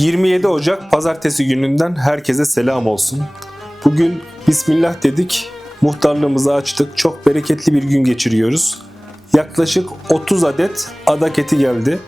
27 Ocak pazartesi gününden herkese selam olsun. Bugün Bismillah dedik, muhtarlığımızı açtık. Çok bereketli bir gün geçiriyoruz. Yaklaşık 30 adet adak eti geldi.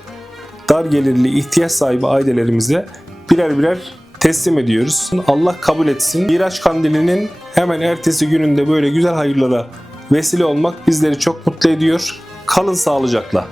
Dar gelirli ihtiyaç sahibi ailelerimize birer birer teslim ediyoruz. Allah kabul etsin. Miraç kandilinin hemen ertesi gününde böyle güzel hayırlara vesile olmak bizleri çok mutlu ediyor. Kalın sağlıcakla.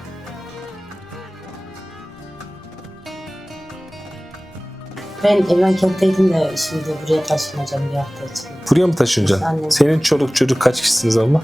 Ben Emenkent'teydim de şimdi buraya taşınacağım bir hafta için. Buraya mı taşınacaksın? Annem. Senin çoluk çocuk kaç kişisiniz abla?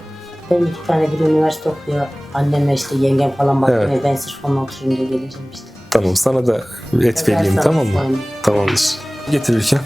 Benim iki tane bir üniversite okuyor. Annemle işte yengem falan bakıyor. Evet. Ben sırf onunla oturayım diye geleceğim işte. Tamam sana da et vereyim tamam mı? sen. Tamamdır. Getirirken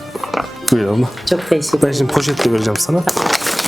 buyur abla. Çok teşekkür Ben ederim. şimdi poşetle vereceğim sana.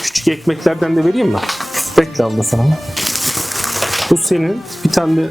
Küçük ekmeklerden de vereyim mi? Bekle abla sana. Bu senin. Bir tane de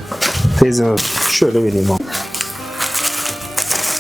teyzeme. Şöyle vereyim abla.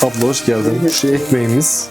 Abla hoş geldin. Şu ekmeğimiz.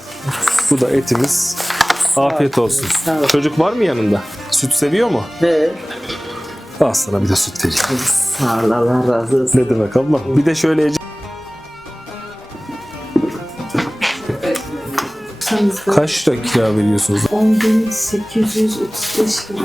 Bu da etimiz. Afiyet olsun. Sağ ol. Çocuk var mı yanında? Süt seviyor mu? Ve Al sana bir de süt vereyim. sağ ol Allah razı olsun. Ne demek abla? Bir de şöyle Ece- Kaç lira kira veriyorsunuz? 10.835 lira.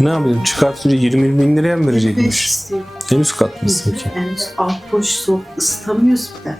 Ne yapayım? Çıkartınca 20 bin liraya mı Beş verecekmiş? istiyor. Henüz katmışsın ki. Yani alt boş soğuk ısıtamıyoruz bir de.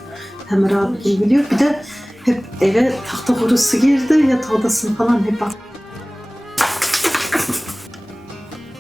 Temel abi gibi biliyor. Bir de hep eve tahta kurusu girdi. Yatak odasını falan hep bak.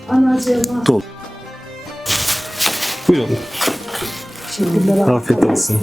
Anacığım. Buyurun. Afiyet olsun.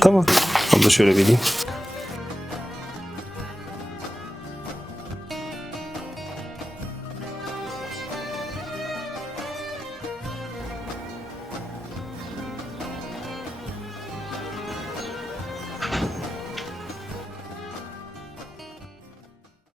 Tamam. Abla şöyle vereyim.